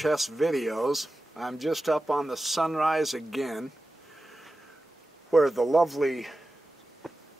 Chess videos. I'm just up on the sunrise again where the lovely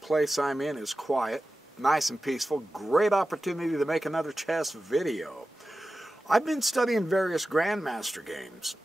place I'm in is quiet, nice and peaceful. Great opportunity to make another chess video. I've been studying various Grandmaster games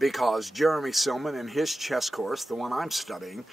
because Jeremy Silman in his chess course, the one I'm studying,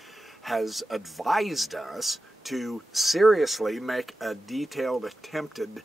has advised us to seriously make a detailed attempted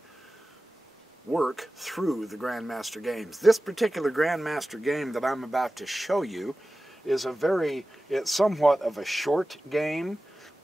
work through the Grandmaster games. This particular Grandmaster game that I'm about to show you is a very, it's somewhat of a short game,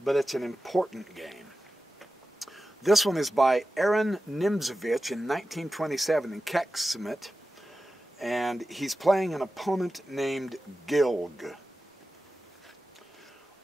but it's an important game. This one is by Aron Nimzovich in 1927 in Kecskemét, and he's playing an opponent named Gilg.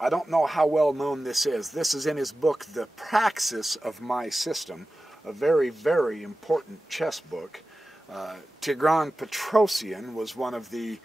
I don't know how well known this is. This is in his book, The Praxis of My System, a very, very important chess book. Uh, Tigran Petrosian was one of the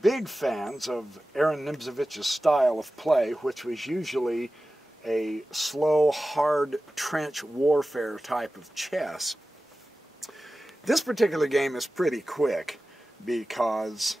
big fans of Aron Nimzovich's style of play, which was usually a slow, hard trench warfare type of chess. This particular game is pretty quick because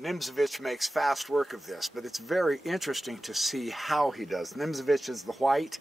Nimzovich makes fast work of this, but it's very interesting to see how he does. Nimzovich is the white,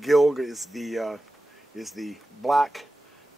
Gilg is the uh, is the black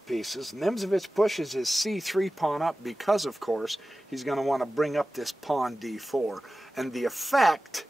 pieces. Nimzovich pushes his c3 pawn up because, of course, he's going to want to bring up this pawn d4. And the effect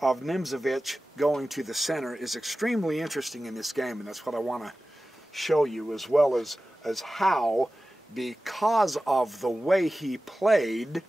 of Nimzovich going to the center is extremely interesting in this game, and that's what I want to show you, as well as, as how, because of the way he played,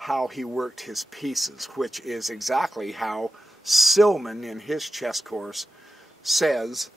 how he worked his pieces, which is exactly how Silman in his chess course says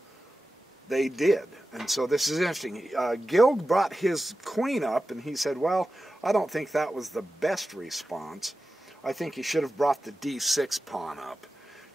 they did. And so this is interesting. Uh, Gilg brought his queen up, and he said, well, I don't think that was the best response. I think he should have brought the d6 pawn up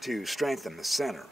to strengthen the center.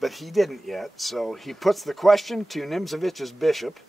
But he didn't yet, so he puts the question to Nimzovich's bishop.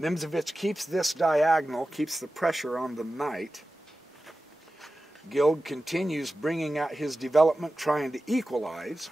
Nimzovich keeps this diagonal, keeps the pressure on the knight. Gilg continues bringing out his development, trying to equalize.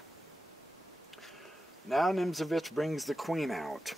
Now Nimzovich brings the queen out.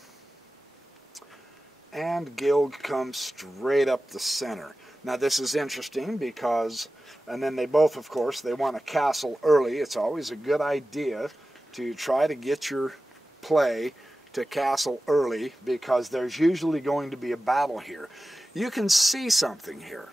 And Gilg comes straight up the center. Now this is interesting because, and then they both, of course, they want to castle early. It's always a good idea to try to get your play to castle early because there's usually going to be a battle here. You can see something here.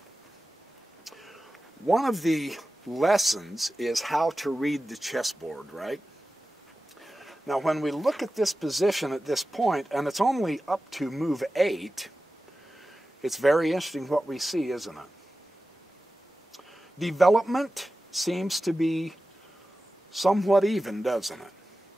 One of the lessons is how to read the chessboard, right? Now when we look at this position at this point, and it's only up to move 8, it's very interesting what we see, isn't it? Development seems to be somewhat even, doesn't it,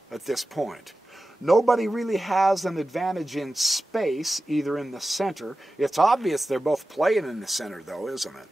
at this point? Nobody really has an advantage in space, either in the center. It's obvious they're both playing in the center, though, isn't it?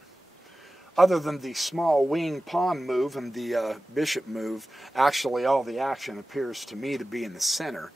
Other than the small wing pawn move and the uh, bishop move, actually all the action appears to me to be in the center.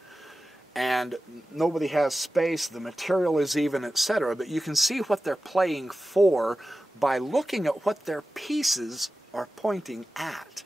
And nobody has space, the material is even, etc. But you can see what they're playing for by looking at what their pieces are pointing at.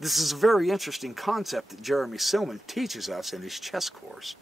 This is a very interesting concept that Jeremy Silman teaches us in his chess course.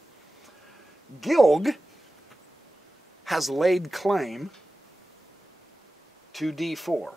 Gilg has laid claim to D4.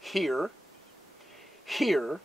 Here, here,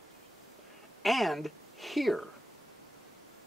and here.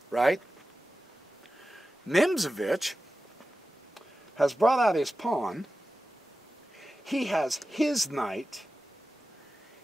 Right? Nimzovich has brought out his pawn. He has his knight.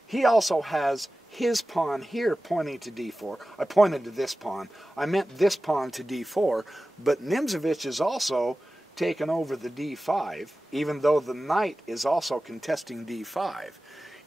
He also has his pawn here pointing to d4. I pointed to this pawn. I meant this pawn to d4, but Nimzovich is also taken over the d5, even though the knight is also contesting d5.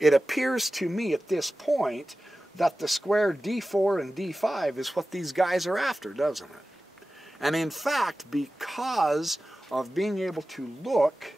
It appears to me at this point that the square d4 and d5 is what these guys are after, doesn't it? And in fact, because of being able to look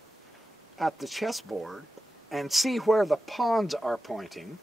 at the chessboard and see where the pawns are pointing,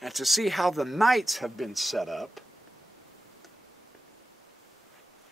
and to see how the knights have been set up,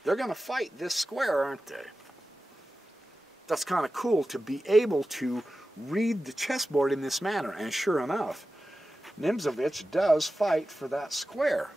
they're going to fight this square, aren't they? That's kind of cool to be able to read the chessboard in this manner. And sure enough, Nimzovich does fight for that square.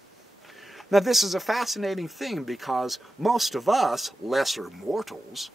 Now this is a fascinating thing because most of us, lesser mortals,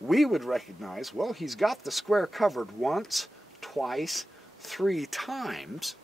we would recognize, well, he's got the square covered once, twice, three times,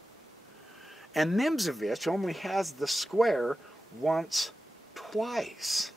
and Nimzovich only has the square once, twice.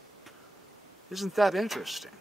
Isn't that interesting?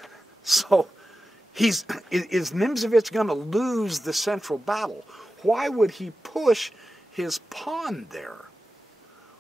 So, he's is Nimzovich going to lose the central battle? Why would he push his pawn there?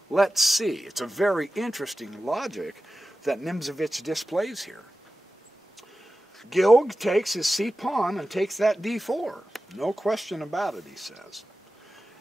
Let's see. It's a very interesting logic that Nimzovich displays here. Gilg takes his c pawn and takes that d4. No question about it, he says.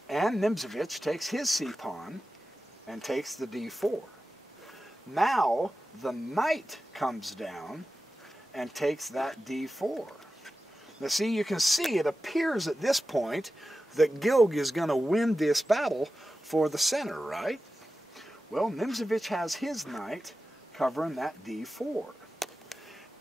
And Nimzovich takes his c pawn and takes the d4. Now the knight comes down and takes that d4. Now see, you can see it appears at this point that Gilg is going to win this battle for the center, right? Well, Nimzovich has his knight covering that d4.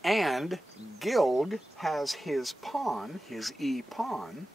And Gilg has his pawn, his e pawn,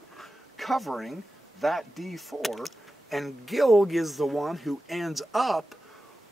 covering that d4, and Gilg is the one who ends up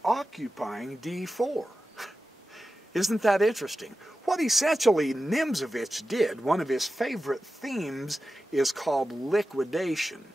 occupying d4. Isn't that interesting? What essentially Nimzovich did, one of his favorite themes is called liquidation.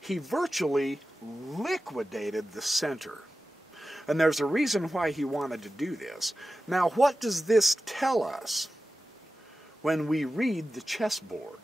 He virtually liquidated the center. And there's a reason why he wanted to do this. Now, what does this tell us when we read the chessboard?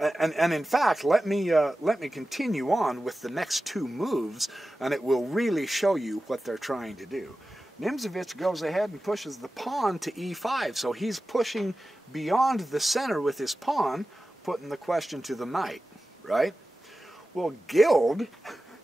And, and in fact, let me, uh, let me continue on with the next two moves, and it will really show you what they're trying to do. Nimzovich goes ahead and pushes the pawn to e5, so he's pushing beyond the center with his pawn, putting the question to the knight, right? Well, Gilg,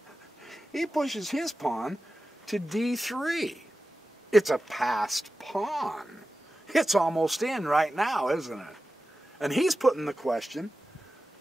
he pushes his pawn to d3. It's a passed pawn. It's almost in right now, isn't it? And he's putting the question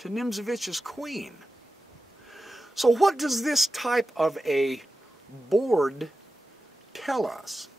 to Nimzovich's queen. So what does this type of a board tell us?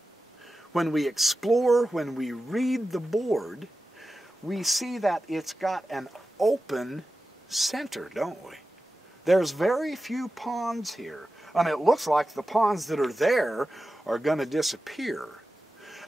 When we explore, when we read the board, we see that it's got an open center, don't we? There's very few pawns here, and it looks like the pawns that are there are going to disappear.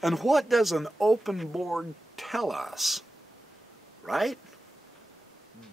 And what does an open board tell us? Right?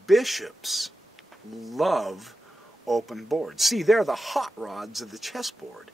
Bishops love open boards. See, they're the hot rods of the chessboard.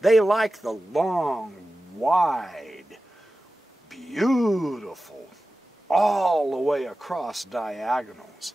They like the long, wide, beautiful, all the way across diagonals.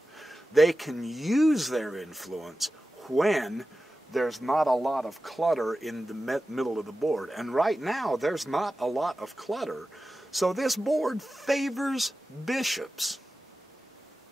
They can use their influence when there's not a lot of clutter in the middle of the board. And right now, there's not a lot of clutter. So this board favors bishops,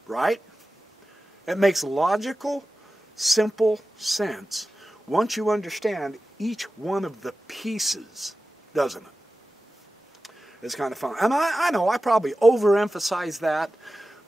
right? It makes logical, simple sense once you understand each one of the pieces, doesn't it? It's kind of fun. And I, I know I probably overemphasize that,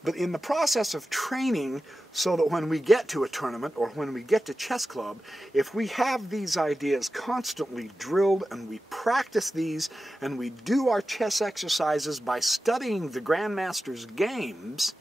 but in the process of training so that when we get to a tournament or when we get to chess club, if we have these ideas constantly drilled and we practice these and we do our chess exercises by studying the Grandmaster's games,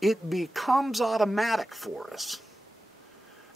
it becomes automatic for us.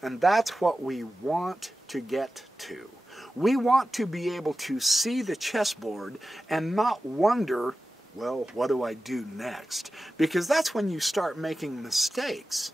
And that's what we want to get to. We want to be able to see the chessboard and not wonder, well, what do I do next? Because that's when you start making mistakes.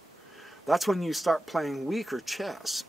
That's when you start playing weaker chess.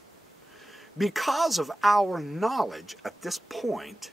Because of our knowledge at this point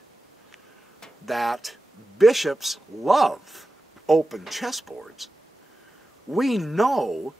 that bishops love open chessboards, we know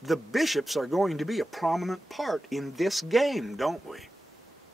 the bishops are going to be a prominent part in this game, don't we?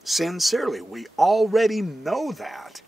Sincerely, we already know that.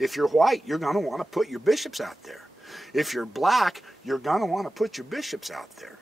If you're white, you're going to want to put your bishops out there. If you're black, you're going to want to put your bishops out there.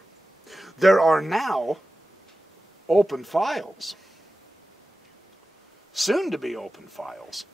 There are now open files, soon to be open files.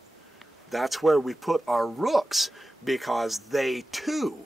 That's where we put our rooks because they too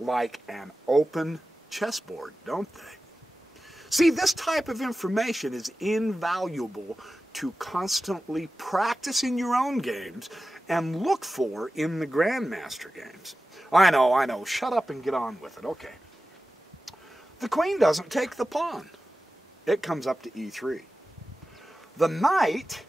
like an open chessboard, don't they? See, this type of information is invaluable to constantly practice in your own games and look for in the Grandmaster games. I know, I know. Shut up and get on with it. Okay. The queen doesn't take the pawn. It comes up to e3. The knight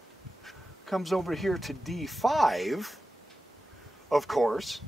comes over here to d5, of course,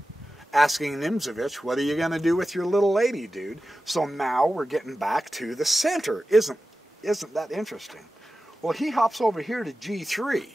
asking Nimzovich, what are you going to do with your little lady, dude? So now we're getting back to the center. Isn't, isn't that interesting? Well, he hops over here to g3.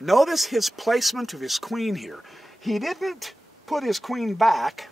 Notice his placement of his queen here. He didn't put his queen back.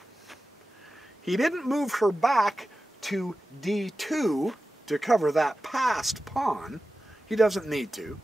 He didn't move her back to d2 to cover that passed pawn. He doesn't need to.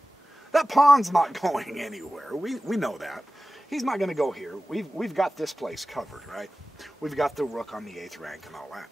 That pawn's not going anywhere. We, we know that. He's not going to go here. We've, we've got this place covered, right? We've got the rook on the eighth rank and all that.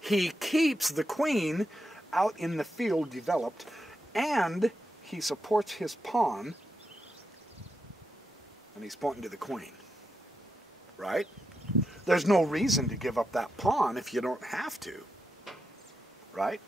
He keeps the queen out in the field developed, and he supports his pawn, and he's pointing to the queen, right? There's no reason to give up that pawn if you don't have to, right?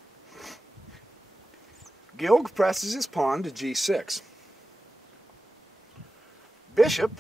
Gilg presses his pawn to g6. Bishop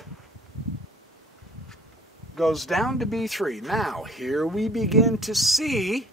goes down to b3. Now, here we begin to see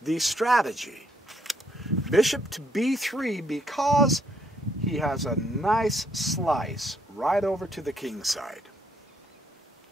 the strategy. Bishop to b3 because he has a nice slice right over to the king side.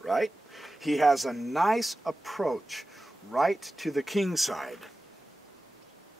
Right? He has a nice approach right to the king side.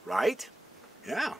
Right? Yeah.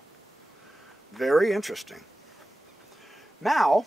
Very interesting. Now,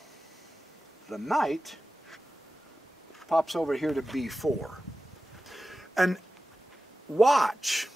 the knight pops over here to b4. And watch,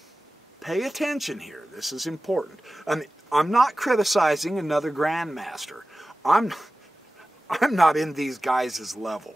pay attention here, this is important. And I'm not criticizing another grandmaster. I'm, I'm not in these guys' level.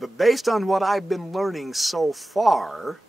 But based on what I've been learning so far,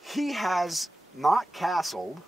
he has not castled,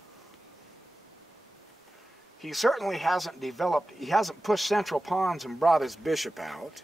he certainly hasn't developed, he hasn't pushed central pawns and brought his bishop out.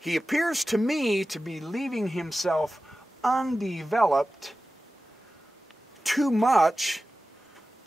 He appears to me to be leaving himself undeveloped too much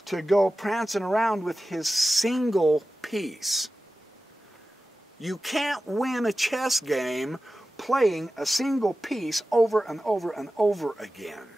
to go prancing around with his single piece. You can't win a chess game playing a single piece over and over and over again.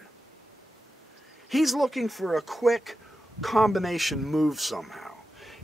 He's looking for a quick combination move somehow.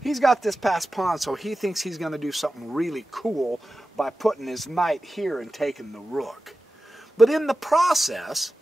He's got this passed pawn, so he thinks he's going to do something really cool by putting his knight here and taking the rook. But in the process,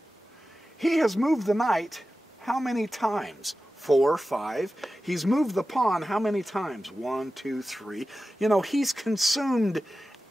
he has moved the knight how many times? Four, five. He's moved the pawn how many times? One, two, three. You know, he's consumed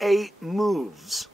eight moves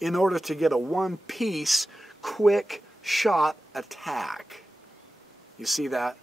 in order to get a one-piece, quick shot attack. You see that?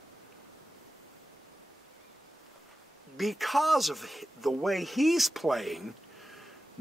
Because of the way he's playing,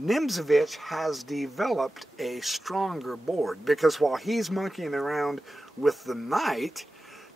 Nimzovich has developed a stronger board because while he's monkeying around with the knight,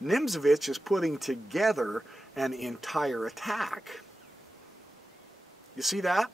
Nimzovich is putting together an entire attack. You see that?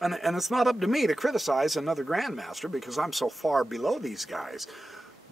And, and it's not up to me to criticize another grandmaster because I'm so far below these guys.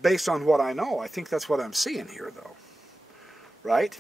Based on what I know, I think that's what I'm seeing here, though. Right?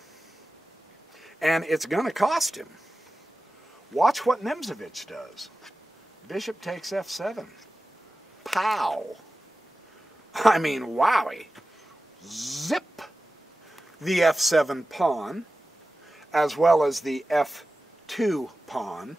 And it's going to cost him. Watch what Nimzovich does. Bishop takes f7. Pow. I mean, wowie. Zip. The f7 pawn, as well as the f2 pawn,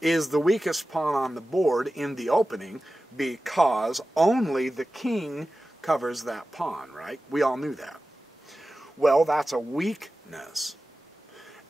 is the weakest pawn on the board in the opening because only the king covers that pawn, right? We all knew that. Well, that's a weakness.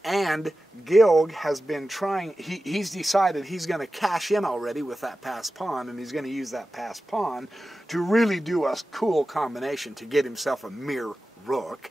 And Gilg has been trying, he, he's decided he's going to cash in already with that pass pawn, and he's going to use that pass pawn to really do a cool combination to get himself a mere rook.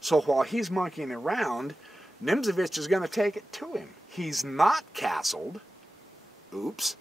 So while he's monkeying around, Nimzovich is going to take it to him. He's not castled. Oops.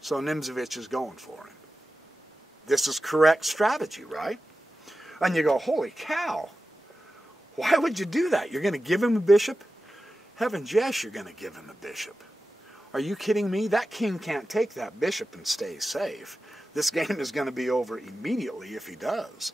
So Nimzovich is going for him. This is correct strategy, right? And you go, holy cow, why would you do that? You're going to give him a bishop? Heavens, yes, you're going to give him a bishop. Are you kidding me? That king can't take that bishop and stay safe. This game is going to be over immediately if he does.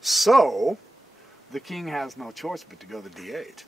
So, the king has no choice but to go to d8.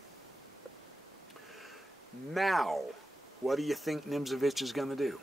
Now, what do you think Nimzovich is going to do?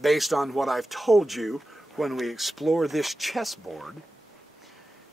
Based on what I've told you when we explore this chessboard,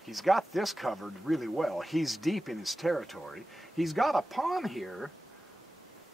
He's got this covered really well. He's deep in his territory. He's got a pawn here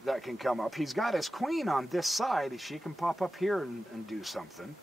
that can come up. He's got his queen on this side. She can pop up here and, and do something.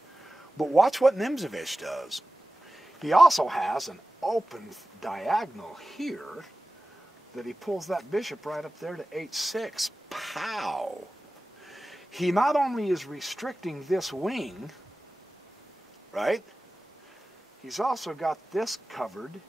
But watch what Nimzovich does. He also has an open diagonal here that he pulls that bishop right up there to h6. Pow! He not only is restricting this wing, right? He's also got this covered.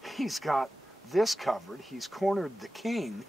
He's got this covered. He's cornered the king.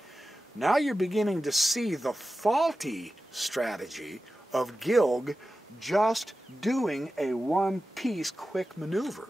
Now you're beginning to see the faulty strategy of Gilg just doing a one-piece quick maneuver.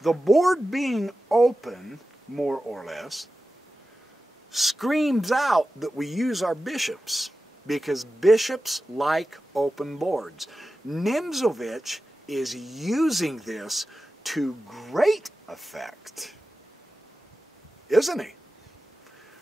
The board being open, more or less, screams out that we use our bishops because bishops like open boards. Nimzovich is using this to great effect, isn't he?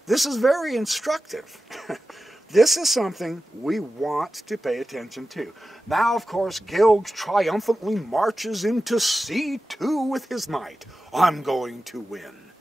This is very instructive. this is something we want to pay attention to. Now, of course, Gilg triumphantly marches into c2 with his knight. I'm going to win.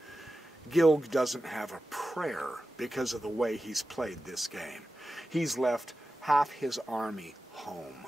Gilg doesn't have a prayer because of the way he's played this game. He's left half his army home.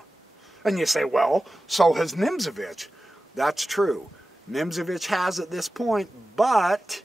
And you say, well, so has Nimzovich. That's true. Nimzovich has at this point, but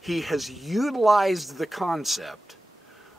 he has utilized the concept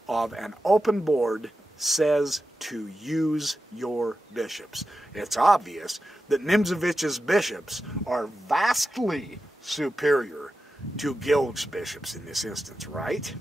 of an open board says to use your bishops. It's obvious that Nimzovich's bishops are vastly superior to Gilg's bishops in this instance, right?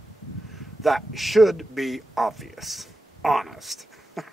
That should be obvious, honest.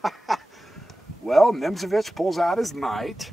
Well, Nimzovich pulls out his knight.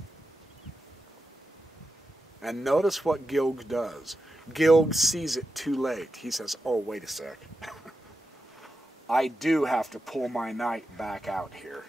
And notice what Gilg does. Gilg sees it too late. He says, oh, wait a sec. I do have to pull my knight back out here.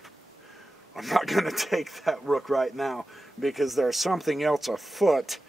I'm not going to take that rook right now because there's something else afoot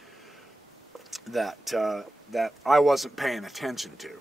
that, uh, that I wasn't paying attention to.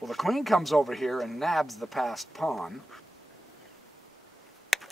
Well, the queen comes over here and nabs the passed pawn.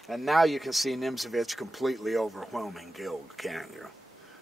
And now you can see Nimzovich completely overwhelming Gilg, can't you?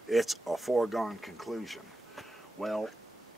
It's a foregone conclusion. Well,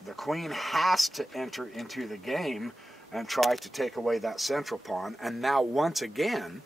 the queen has to enter into the game and try to take away that central pawn. And now, once again,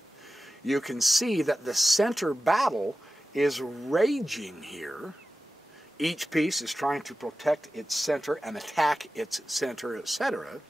you can see that the center battle is raging here. Each piece is trying to protect its center and attack its center, etc.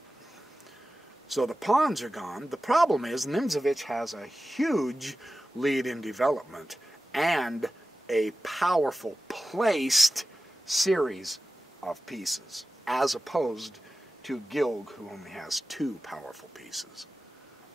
So the pawns are gone. The problem is Nimzovich has a huge lead in development and a powerful placed series of pieces, as opposed to Gilg, who only has two powerful pieces.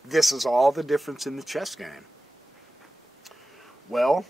This is all the difference in the chess game. Well,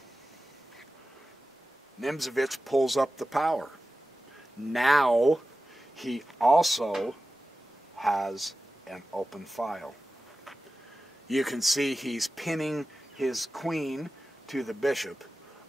Nimzovich pulls up the power. Now he also has an open file. You can see he's pinning his queen to the bishop.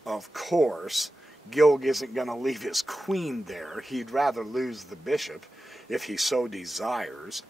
Of course, Gilg isn't going to leave his queen there. He'd rather lose the bishop if he so desires.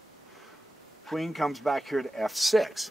Queen comes back here to f6.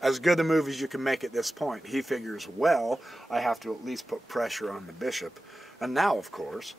As good a move as you can make at this point. He figures, well, I have to at least put pressure on the bishop. And now, of course,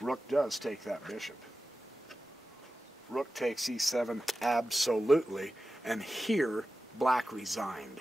Rook does take that bishop. Rook takes e7, absolutely. And here, black resigned.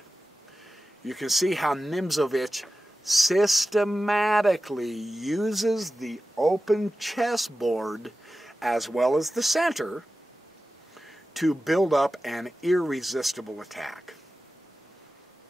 You can see how Nimzovich systematically uses the open chessboard as well as the center to build up an irresistible attack.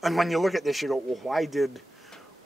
And when you look at this, you go, well, why did,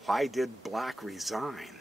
why did black resign?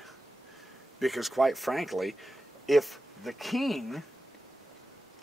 Because quite frankly, if the king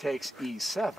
takes e7,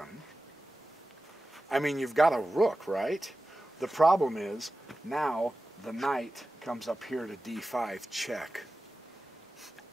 I mean, you've got a rook, right? The problem is, now the knight comes up here to d5 check.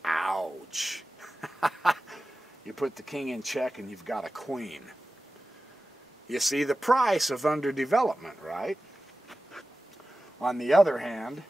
Ouch. you put the king in check and you've got a queen. You see the price of underdevelopment, right? On the other hand,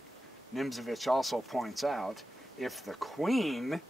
Nimzovich also points out, if the queen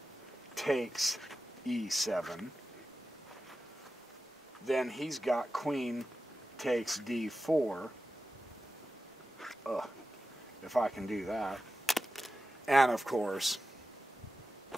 takes e7, then he's got queen takes d4. Ugh, if I can do that. And of course,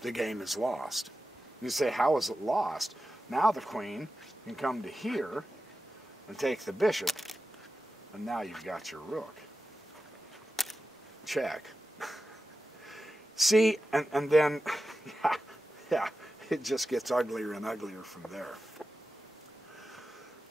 the game is lost. You say, how is it lost? Now the queen can come to here and take the bishop, and now you've got your rook. Check. See, and, and then, yeah, yeah, it just gets uglier and uglier from there.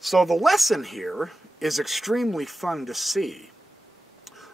So the lesson here is extremely fun to see.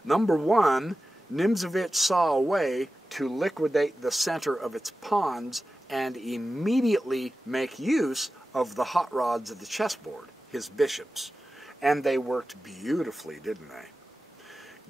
Number one, Nimzovich saw a way to liquidate the center of its pawns and immediately make use of the hot rods of the chessboard, his bishops. And they worked beautifully, didn't they?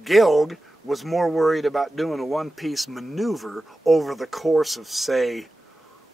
Gilg was more worried about doing a one-piece maneuver over the course of, say,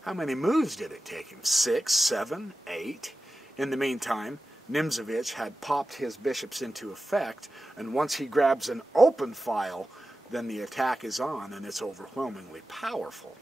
how many moves did it take him? Six, seven, eight? In the meantime, Nimzovich had popped his bishops into effect, and once he grabs an open file, then the attack is on and it's overwhelmingly powerful.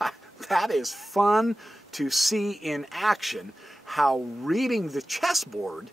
that is fun to see in action how reading the chessboard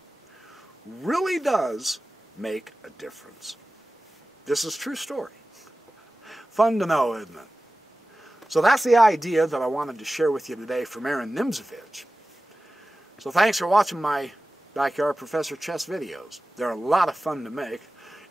really does make a difference. This is true story. Fun to know, isn't it? So that's the idea that I wanted to share with you today from Aron Nimzovich. So thanks for watching my Backyard Professor Chess videos. They're a lot of fun to make.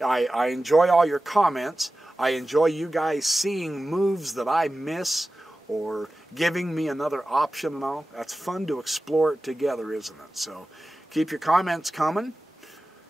I, I enjoy all your comments. I enjoy you guys seeing moves that I miss or giving me another option and all. That's fun to explore it together, isn't it? So keep your comments coming.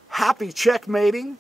Happy checkmating.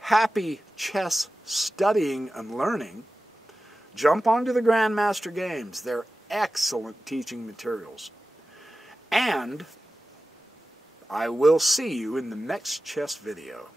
Happy chess studying and learning. Jump onto the Grandmaster Games. They're excellent teaching materials. And I will see you in the next chess video.